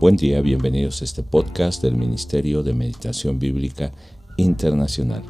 Buen día, bienvenidos a este podcast del Ministerio de Meditación Bíblica Internacional.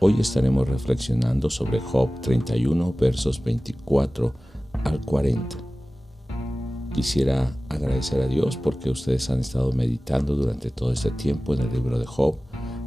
Hoy estaremos reflexionando sobre Job 31, versos 24 al 40. Quisiera agradecer a Dios porque ustedes han estado meditando durante todo este tiempo en el libro de Job,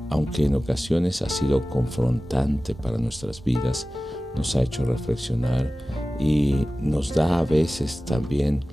aunque en ocasiones ha sido confrontante para nuestras vidas, nos ha hecho reflexionar y nos da a veces también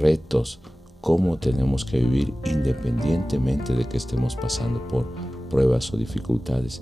retos cómo tenemos que vivir independientemente de que estemos pasando por pruebas o dificultades.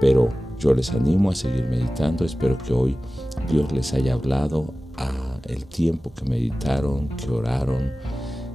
Pero yo les animo a seguir meditando, espero que hoy Dios les haya hablado el tiempo que meditaron, que oraron,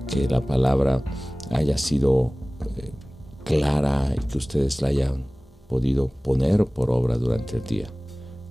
que la palabra haya sido eh, clara y que ustedes la hayan podido poner por obra durante el día.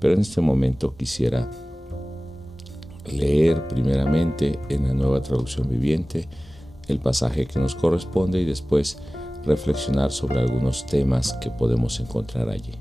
Pero en este momento quisiera leer primeramente en la nueva traducción viviente el pasaje que nos corresponde y después reflexionar sobre algunos temas que podemos encontrar allí.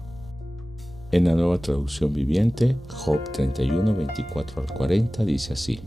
En la nueva traducción viviente, Job 31, 24 al 40 dice así,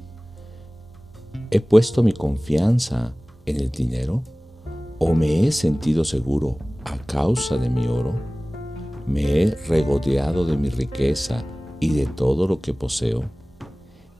¿He puesto mi confianza en el dinero o me he sentido seguro a causa de mi oro? ¿Me he regodeado de mi riqueza y de todo lo que poseo?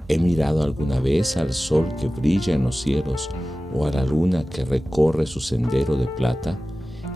¿He mirado alguna vez al sol que brilla en los cielos o a la luna que recorre su sendero de plata?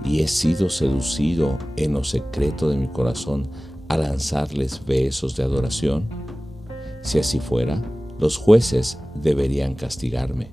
Y he sido seducido en lo secreto de mi corazón a lanzarles besos de adoración? Si así fuera, los jueces deberían castigarme,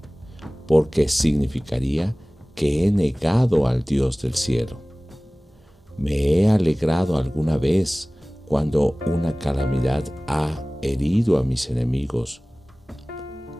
porque significaría que he negado al Dios del cielo. ¿Me he alegrado alguna vez cuando una calamidad ha herido a mis enemigos?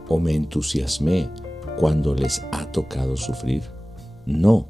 ¿O me entusiasmé cuando les ha tocado sufrir? No,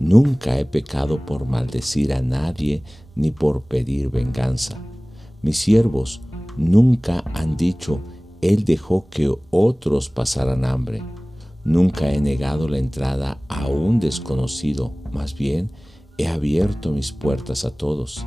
Nunca he pecado por maldecir a nadie ni por pedir venganza. Mis siervos nunca han dicho, Él dejó que otros pasaran hambre. Nunca he negado la entrada a un desconocido, más bien he abierto mis puertas a todos.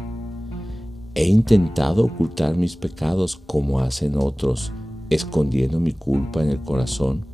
He intentado ocultar mis pecados como hacen otros, escondiendo mi culpa en el corazón.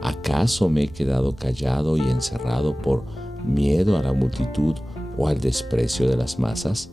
¿Acaso me he quedado callado y encerrado por miedo a la multitud o al desprecio de las masas?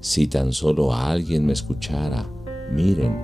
Si tan solo alguien me escuchara, miren,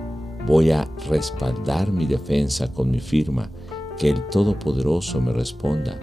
voy a respaldar mi defensa con mi firma, que el Todopoderoso me responda,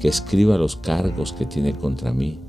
que escriba los cargos que tiene contra mí.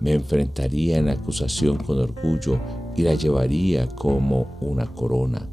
Me enfrentaría en acusación con orgullo y la llevaría como una corona,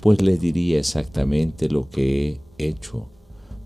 pues le diría exactamente lo que he hecho.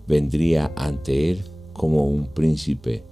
Vendría ante él como un príncipe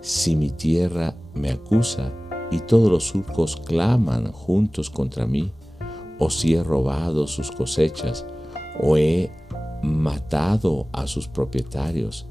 si mi tierra me acusa y todos los surcos claman juntos contra mí, o si he robado sus cosechas, o he matado a sus propietarios,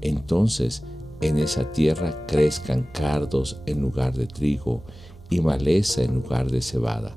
entonces en esa tierra crezcan cardos en lugar de trigo y maleza en lugar de cebada.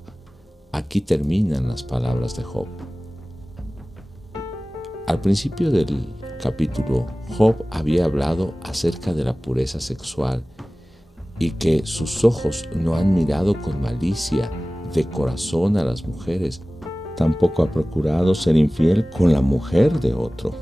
Aquí terminan las palabras de Job. Al principio del capítulo, Job había hablado acerca de la pureza sexual y que sus ojos no han mirado con malicia de corazón a las mujeres, tampoco ha procurado ser infiel con la mujer de otro.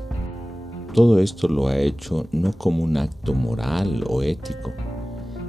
Todo esto lo ha hecho no como un acto moral o ético,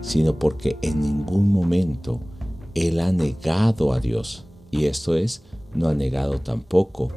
sino porque en ningún momento él ha negado a Dios. Y esto es, no ha negado tampoco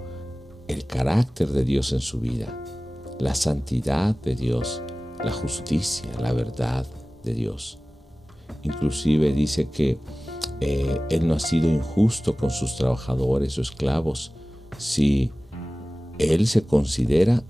el carácter de Dios en su vida la santidad de Dios, la justicia, la verdad de Dios. Inclusive dice que eh, Él no ha sido injusto con sus trabajadores o esclavos si Él se considera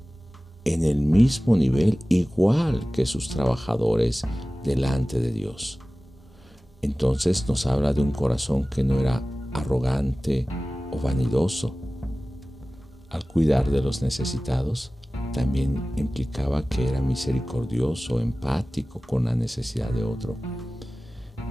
en el mismo nivel igual que sus trabajadores delante de Dios. Entonces nos habla de un corazón que no era arrogante o vanidoso al cuidar de los necesitados, también implicaba que era misericordioso, empático con la necesidad de otro.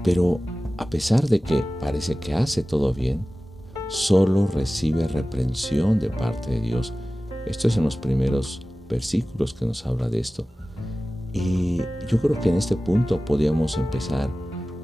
Pero a pesar de que parece que hace todo bien, solo recibe reprensión de parte de Dios. Esto es en los primeros versículos que nos habla de esto. Y yo creo que en este punto podríamos empezar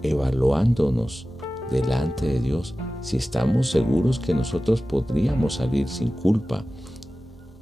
evaluándonos delante de Dios si estamos seguros que nosotros podríamos salir sin culpa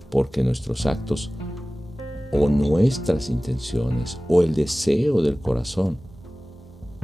porque nuestros actos o nuestras intenciones o el deseo del corazón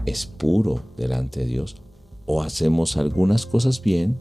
es puro delante de Dios o hacemos algunas cosas bien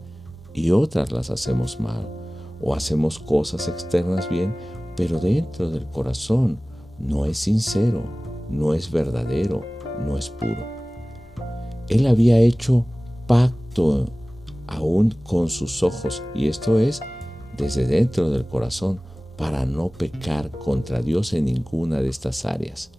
y otras las hacemos mal o hacemos cosas externas bien pero dentro del corazón no es sincero, no es verdadero, no es puro. Él había hecho pacto aún con sus ojos y esto es desde dentro del corazón para no pecar contra Dios en ninguna de estas áreas.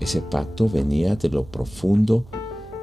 Ese pacto venía de lo profundo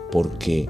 porque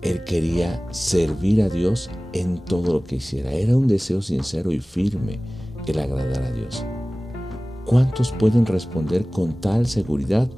él quería servir a Dios en todo lo que hiciera. Era un deseo sincero y firme el agradar a Dios. ¿Cuántos pueden responder con tal seguridad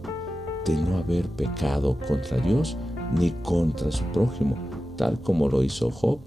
de no haber pecado contra Dios ni contra su prójimo, tal como lo hizo Job?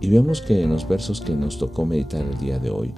Y vemos que en los versos que nos tocó meditar el día de hoy,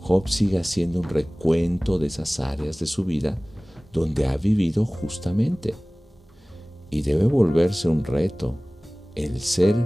Job sigue haciendo un recuento de esas áreas de su vida donde ha vivido justamente. Y debe volverse un reto el ser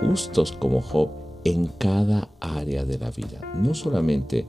justos como Job en cada área de la vida, no solamente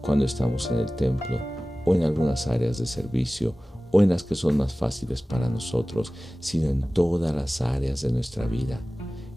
cuando estamos en el templo o en algunas áreas de servicio o en las que son más fáciles para nosotros, sino en todas las áreas de nuestra vida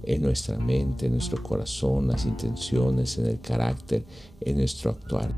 en nuestra mente, en nuestro corazón, las intenciones, en el carácter, en nuestro actuar.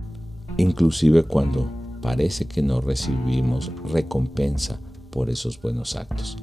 Inclusive cuando parece que no recibimos recompensa por esos buenos actos.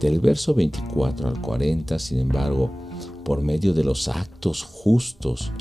Del verso 24 al 40, sin embargo, por medio de los actos justos,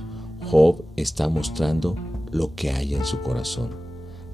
Job está mostrando lo que hay en su corazón,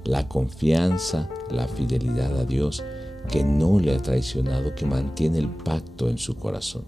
la confianza, la fidelidad a Dios que no le ha traicionado, que mantiene el pacto en su corazón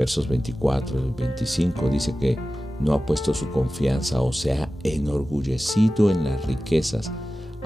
versos 24 y 25 dice que no ha puesto su confianza o se ha enorgullecido en las riquezas,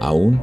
aun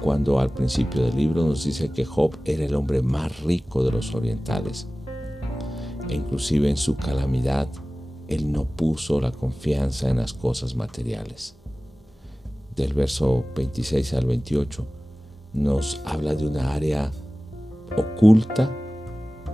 cuando al principio del libro nos dice que Job era el hombre más rico de los orientales. E inclusive en su calamidad, él no puso la confianza en las cosas materiales. Del verso 26 al 28 nos habla de una área oculta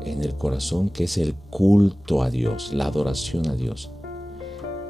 en el corazón que es el culto a Dios, la adoración a Dios.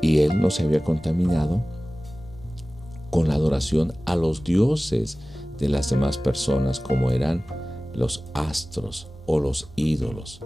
Y él no se había contaminado con la adoración a los dioses de las demás personas como eran los astros o los ídolos.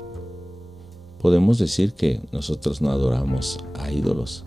Podemos decir que nosotros no adoramos a ídolos,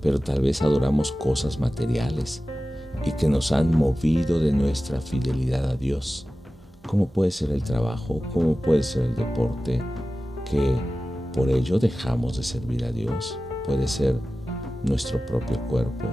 pero tal vez adoramos cosas materiales y que nos han movido de nuestra fidelidad a Dios cómo puede ser el trabajo, cómo puede ser el deporte, que por ello dejamos de servir a Dios. Puede ser nuestro propio cuerpo,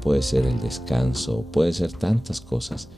puede ser el descanso, puede ser tantas cosas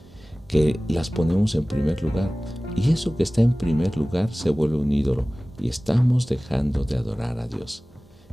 que las ponemos en primer lugar. Y eso que está en primer lugar se vuelve un ídolo y estamos dejando de adorar a Dios.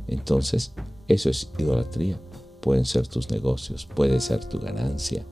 Entonces, eso es idolatría. Pueden ser tus negocios, puede ser tu ganancia.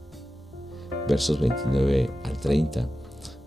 Versos 29 al 30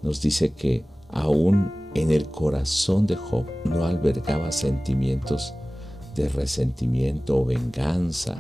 nos dice que aún en el corazón de Job no albergaba sentimientos de resentimiento o venganza.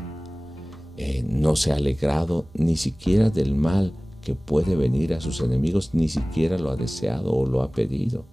Eh, no se ha alegrado ni siquiera del mal que puede venir a sus enemigos, ni siquiera lo ha deseado o lo ha pedido.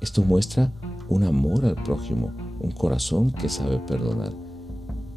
Esto muestra un amor al prójimo, un corazón que sabe perdonar.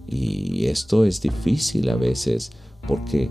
Y esto es difícil a veces porque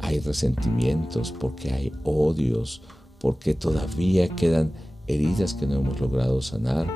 hay resentimientos, porque hay odios, porque todavía quedan heridas que no hemos logrado sanar,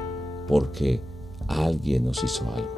porque alguien nos hizo algo.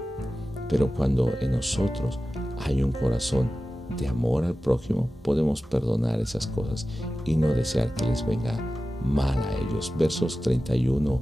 Pero cuando en nosotros hay un corazón de amor al prójimo, podemos perdonar esas cosas y no desear que les venga mal a ellos. Versos 31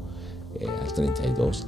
eh, al 32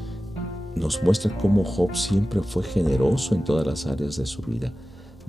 nos muestra cómo Job siempre fue generoso en todas las áreas de su vida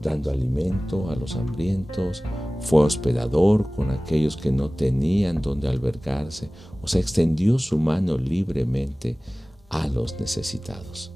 dando alimento a los hambrientos, fue hospedador con aquellos que no tenían donde albergarse, o sea, extendió su mano libremente a los necesitados.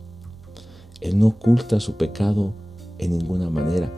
Él no oculta su pecado en ninguna manera.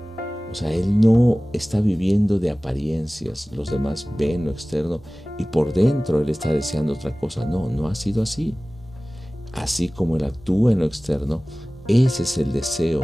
O sea, Él no está viviendo de apariencias. Los demás ven lo externo y por dentro Él está deseando otra cosa. No, no ha sido así. Así como Él actúa en lo externo, ese es el deseo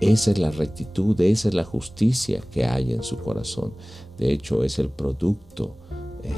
esa es la rectitud, esa es la justicia que hay en su corazón. De hecho, es el producto, eh,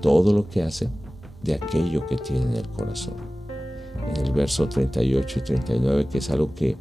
todo lo que hace de aquello que tiene en el corazón. En el verso 38 y 39, que es algo que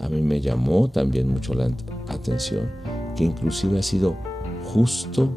a mí me llamó también mucho la atención, que inclusive ha sido justo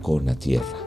con la tierra.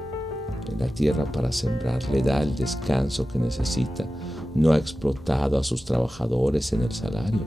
En la tierra para sembrar, le da el descanso que necesita, no ha explotado a sus trabajadores en el salario.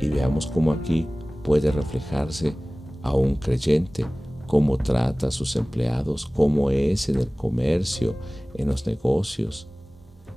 Y veamos cómo aquí puede reflejarse a un creyente, cómo trata a sus empleados, cómo es en el comercio, en los negocios,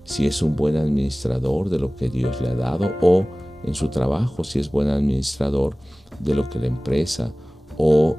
si es un buen administrador de lo que Dios le ha dado o en su trabajo, si es buen administrador de lo que la empresa o,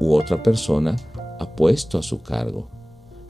u otra persona ha puesto a su cargo.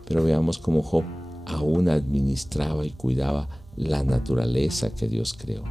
Pero veamos cómo Job aún administraba y cuidaba la naturaleza que Dios creó.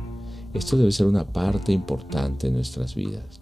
Esto debe ser una parte importante en nuestras vidas.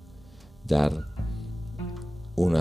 Dar un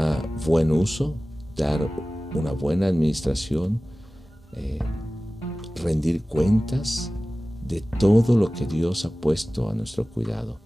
buen uso, dar una buena administración, eh, rendir cuentas de todo lo que Dios ha puesto a nuestro cuidado.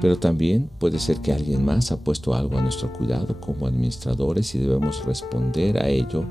Pero también puede ser que alguien más ha puesto algo a nuestro cuidado como administradores y debemos responder a ello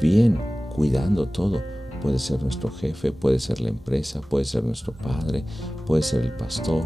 bien, cuidando todo. Puede ser nuestro jefe, puede ser la empresa, puede ser nuestro padre, puede ser el pastor.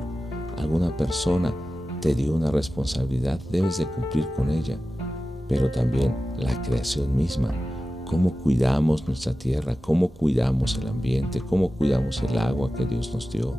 Alguna persona te dio una responsabilidad, debes de cumplir con ella. Pero también la creación misma cómo cuidamos nuestra tierra, cómo cuidamos el ambiente, cómo cuidamos el agua que Dios nos dio,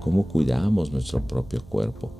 cómo cuidamos nuestro propio cuerpo.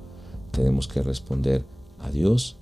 Tenemos que responder a Dios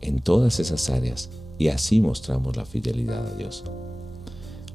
en todas esas áreas y así mostramos la fidelidad a Dios.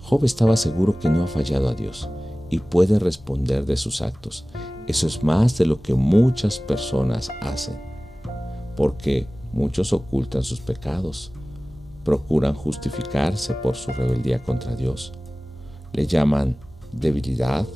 Job estaba seguro que no ha fallado a Dios y puede responder de sus actos. Eso es más de lo que muchas personas hacen, porque muchos ocultan sus pecados, procuran justificarse por su rebeldía contra Dios. Le llaman debilidad,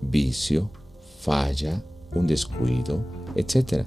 vicio, falla, un descuido, etc.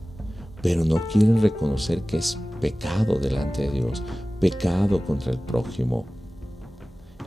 Pero no quieren reconocer que es pecado delante de Dios, pecado contra el prójimo.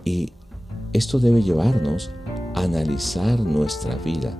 Y esto debe llevarnos a analizar nuestra vida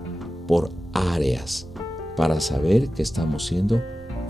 por áreas para saber que estamos siendo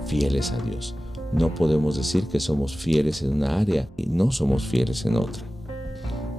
fieles a Dios. No podemos decir que somos fieles en una área y no somos fieles en otra.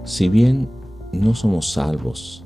Si bien no somos salvos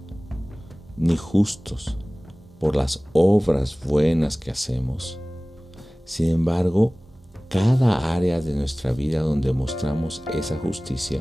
ni justos por las obras buenas que hacemos, sin embargo, cada área de nuestra vida donde mostramos esa justicia,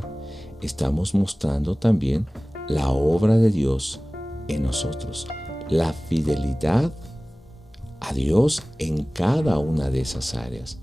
estamos mostrando también la obra de Dios en nosotros, la fidelidad a Dios en cada una de esas áreas.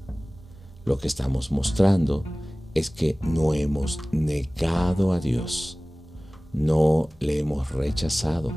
Lo que estamos mostrando es que no hemos negado a Dios, no le hemos rechazado.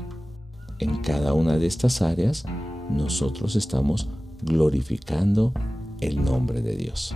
En cada una de estas áreas nosotros estamos glorificando el nombre de Dios.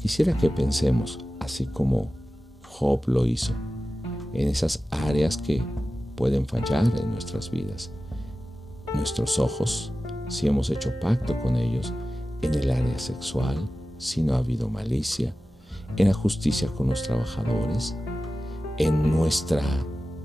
Quisiera que pensemos, así como Job lo hizo, en esas áreas que pueden fallar en nuestras vidas. Nuestros ojos, si hemos hecho pacto con ellos, en el área sexual, si no ha habido malicia, en la justicia con los trabajadores, en nuestra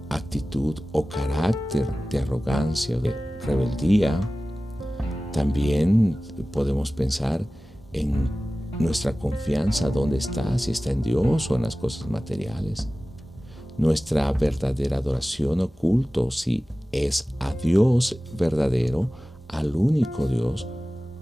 actitud o carácter de arrogancia o de rebeldía. También podemos pensar en nuestra confianza, dónde está, si está en Dios o en las cosas materiales. Nuestra verdadera adoración o culto, si es a Dios verdadero, al único Dios,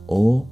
o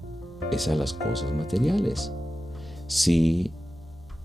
es a las cosas materiales. Si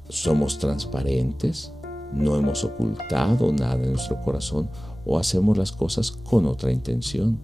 somos transparentes, no hemos ocultado nada en nuestro corazón o hacemos las cosas con otra intención.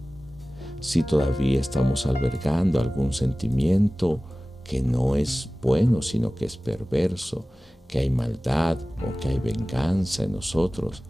Si todavía estamos albergando algún sentimiento que no es bueno, sino que es perverso, que hay maldad o que hay venganza en nosotros,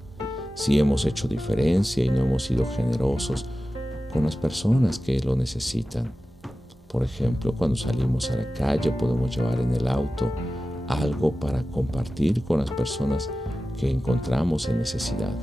si hemos hecho diferencia y no hemos sido generosos con las personas que lo necesitan, por ejemplo, cuando salimos a la calle podemos llevar en el auto algo para compartir con las personas que encontramos en necesidad.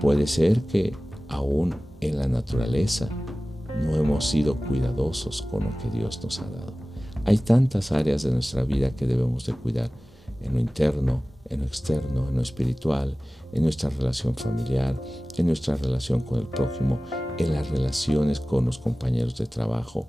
Puede ser que aún en la naturaleza no hemos sido cuidadosos con lo que Dios nos ha dado. Hay tantas áreas de nuestra vida que debemos de cuidar en lo interno, en lo externo, en lo espiritual, en nuestra relación familiar, en nuestra relación con el prójimo, en las relaciones con los compañeros de trabajo,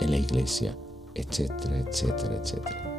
en la iglesia, etcétera, etcétera, etcétera.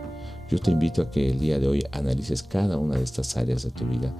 Yo te invito a que el día de hoy analices cada una de estas áreas de tu vida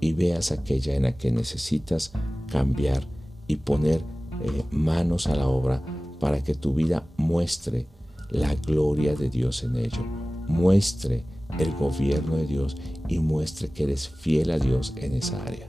y veas aquella en la que necesitas cambiar y poner eh, manos a la obra para que tu vida muestre la gloria de Dios en ello, muestre el gobierno de Dios y muestre que eres fiel a Dios en esa área.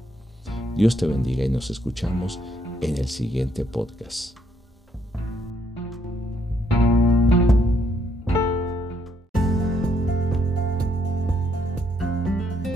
Dios te bendiga y nos escuchamos en el siguiente podcast.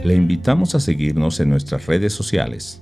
Le invitamos a seguirnos en nuestras redes sociales,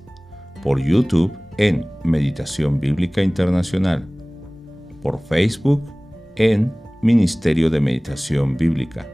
por YouTube en Meditación Bíblica Internacional, por Facebook en Ministerio de Meditación Bíblica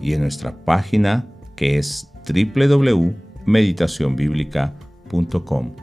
y en nuestra página que es www.meditacionbiblica.com.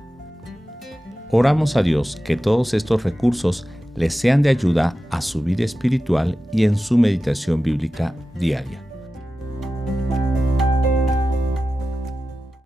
Oramos a Dios que todos estos recursos les sean de ayuda a su vida espiritual y en su meditación bíblica diaria.